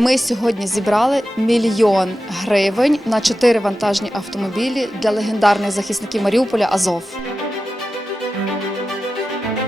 Ми сьогодні зібрали мільйон гривень на чотири вантажні автомобілі для легендарних захисників Маріуполя Азов.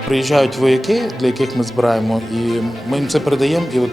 Приїжджають вояки, для яких ми збираємо, і ми їм це передаємо, і от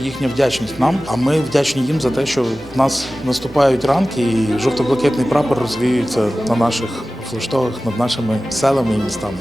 їхня вдячність нам. А ми вдячні їм за те, що в нас наступають ранки, і жовто-блакитний прапор розвіюється на наших флештогах над нашими селами і містами.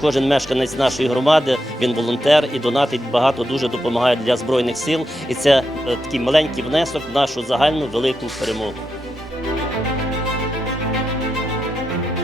Кожен мешканець нашої громади він волонтер і донатить багато, дуже допомагає для збройних сил. І це е, такий маленький внесок в нашу загальну велику перемогу.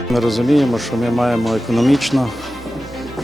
Ми розуміємо, що ми маємо економічно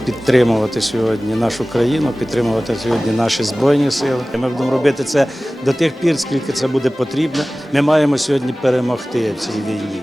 підтримувати сьогодні нашу країну, підтримувати сьогодні наші збройні сили. Ми будемо робити це до тих пір, скільки це буде потрібно. Ми маємо сьогодні перемогти в цій війні.